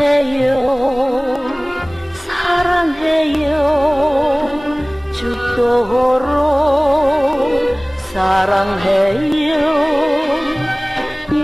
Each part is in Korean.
사랑해요. 사랑해요. 죽도록 사랑해요.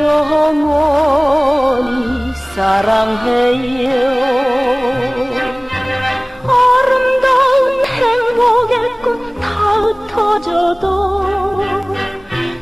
영원히 사랑해요. 아름다운 행복의 꿈다 흩어져도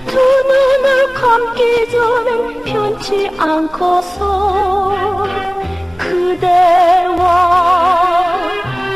두 눈을 감기 전엔 편치 않고서 그대와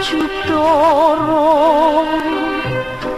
죽도록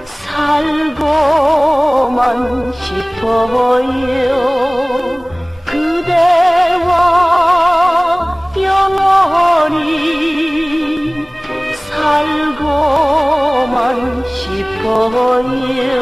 살고만 싶어요. 그대와 영원히 살고만 싶어요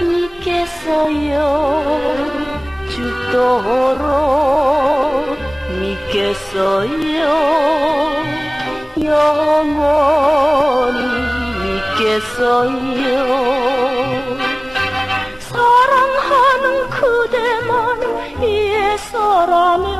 믿겠어요. 죽도록 믿겠어요. 영원히 믿겠어요. 사랑하는 그대만을 위해서라면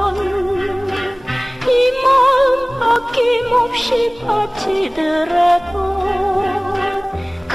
이 마음 아낌없이 바치더라도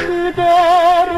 그대를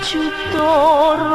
죽도록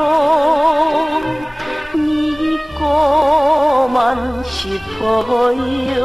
믿고만 싶어요.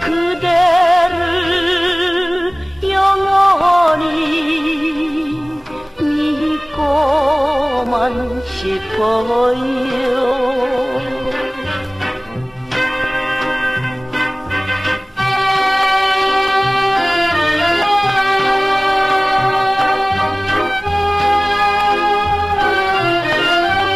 그대를 영원히 믿고만 싶어요